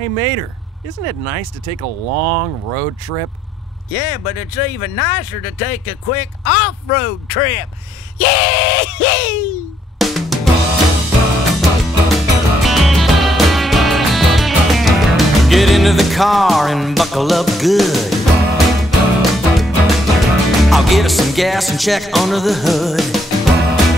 Hey, Mater, isn't it nice to take a long road trip? Yeah, but it's even nicer to take a quick off-road trip. Yee! Get into the car and buckle up good. I'll get us some gas and check under the hood.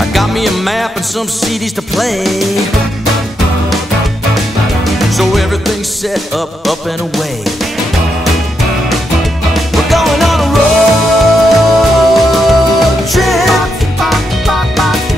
I got me a map and some CDs to play. So everything's set up, up and away. We're going on a road trip.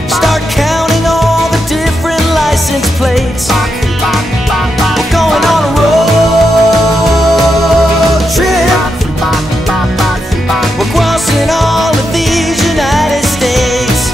Start counting all the different license plates. We're going on a road trip. We're crossing all of these United States.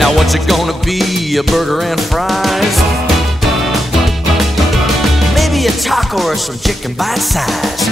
Now, what's it gonna be? A burger and fries? A taco or some chicken bite size.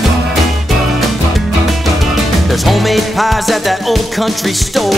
There's homemade pies at that old country store.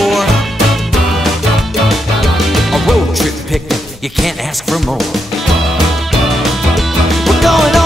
A road trip picnic, you can't ask for more. We're going on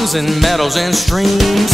mountains and meadows and streams.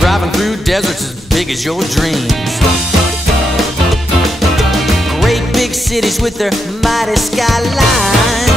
Driving through deserts as big as your dreams. Great big cities with their mighty skylines.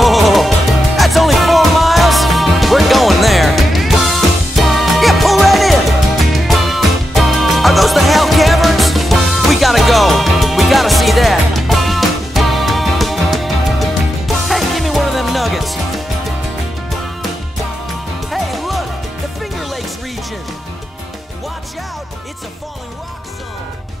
Watch out, it's a falling rock zone.